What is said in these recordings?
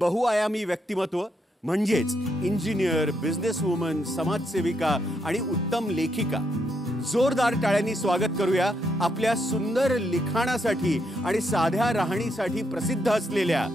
बहुआयामी व्यक्तिमत्व म्हणजेच इंजिनियर बिझनेस वुमन समाजसेविका आणि उत्तम लेखिका. जोरदार टाळ्यांनी स्वागत करूया आपल्या सुंदर लिखाणासाठी आणि साध्या राहणीसाठी प्रसिद्ध असलेल्या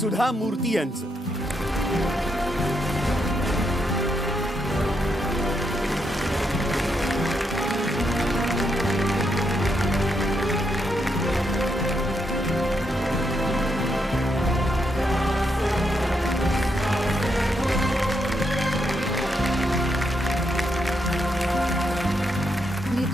सुधा मूर्ती यांचं.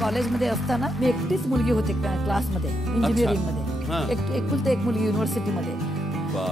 कॉलेजमध्ये असताना मी एकटीच मुलगी होते क्ला- क्लासमध्ये इंजिनिअरिंग हां. मध्ये. एक एकुलते एक मुलगी युनिव्हर्सिटीमध्ये.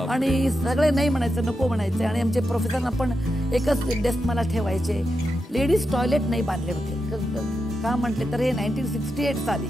आणि सगळे नाही म्हणायचं नको म्हणायचे. आणि आमचे प्रोफेसरना पण एकच डेस्क मला ठेवायचे. लेडीज टॉयलेट नाही बांधले होते. क- म्हटले तर हे नाईन्टीन सिक्स्टी एट साली.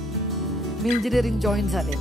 मी इंजिनिअरिंग जॉईन झाले.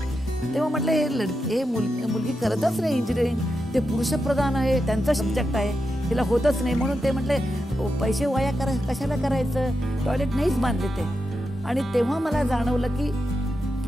तेव्हा म्हटलं हे लड हे मुल मुलगी करतच नाही इंजिनिअरिंग ते पुरुषप्रधान आहे त्यांचा सब्जेक्ट आहे. तिला होतच नाही. म्हणून ते म्हटले "ओ, पैसे वाया करा कशाला करायचं? टॉयलेट नाहीच बांधले ते. आणि तेव्हा मला जाणवलं की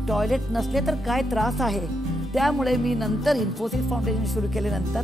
टॉयलेट नसले तर काय त्रास आहे. त्यामुळे मी नंतर इन्फोसिस फाउंडेशन सुरू केल्यानंतर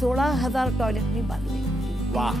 सोळा हजार टॉयलेट मी बांधले. वा.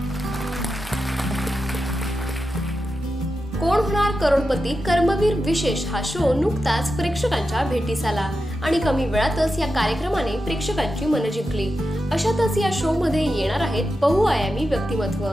कोण होणार करोडपती कर्मवीर विशेष हा शो नुकताच प्रेक्षकांच्या भेटीस आला. आणि कमी वेळातच या कार्यक्रमाने प्रेक्षकांची मन जिंकली. अशातच या शो मध्ये येणार आहेत बहुआयामी व्यक्तिमत्व.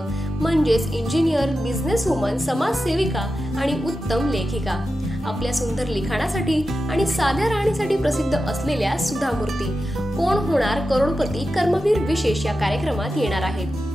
म्हणजेच इंजिनियर बिझनेस वुमन समाजसेविका आणि उत्तम लेखिका. आपल्या सुंदर लिखाणासाठी आणि साध्या राहणीसाठी प्रसिद्ध असलेल्या सुधा मूर्ती कोण होणार करोडपती कर्मवीर विशेष या कार्यक्रमात येणार आहेत?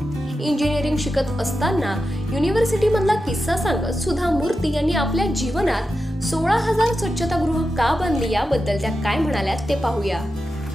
इंजिनिअरिंग शिकत असताना युनिव्हर्सिटीमधला किस्सा सांगत सुधा मूर्ती यांनी आपल्या जीवनात सोळा हजार स्वच्छतागृह का बांधली याबद्दल त्या काय म्हणाल्यात ते पाहूया.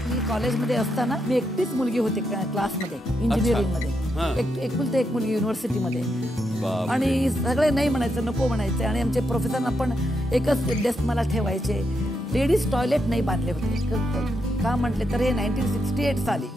मी कॉलेजमध्ये असताना मी एकटीच मुलगी होते क्ला- क्लासमध्ये इंजिनिअरिंग हां. मध्ये एक एकुलते एक मुलगी युनिव्हर्सिटीमध्ये. आणि सगळे नाही म्हणायचं नको म्हणायचे. आणि आमचे प्रोफेसरना पण एकच डेस्क मला ठेवायचे. लेडीज टॉयलेट नाही बांधले होते. का म्हटले तर हे नाईन्टीन सिक्स्टी एट साली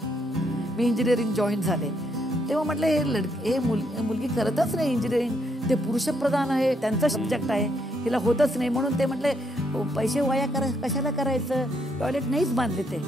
मी इंजिनिअरिंग जॉईन झाले. तेव्हा म्हटलं हे लड हे मुल मुलगी करतच नाही इंजिनिअरिंग ते पुरुषप्रधान आहे त्यांचा सब्जेक्ट आहे. तिला होतच नाही. म्हणून ते म्हटले "ओ, पैसे वाया करा कशाला करायचं? टॉयलेट नाहीच बांधले ते.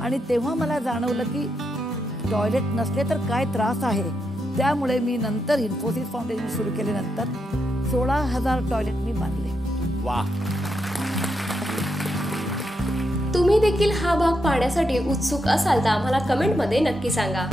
आणि तेव्हा मला जाणवलं की टॉयलेट नसले तर काय त्रास आहे? त्यामुळे मी नंतर इन्फोसिस फाउंडेशन सुरू केल्यानंतर सोळा हजार टॉयलेट मी बांधले. वा तुम्ही देखील हा भाग पाहण्यासाठी उत्सुक असाल तर आम्हाला कमेंटमध्ये नक्की सांगा.